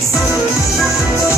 friends.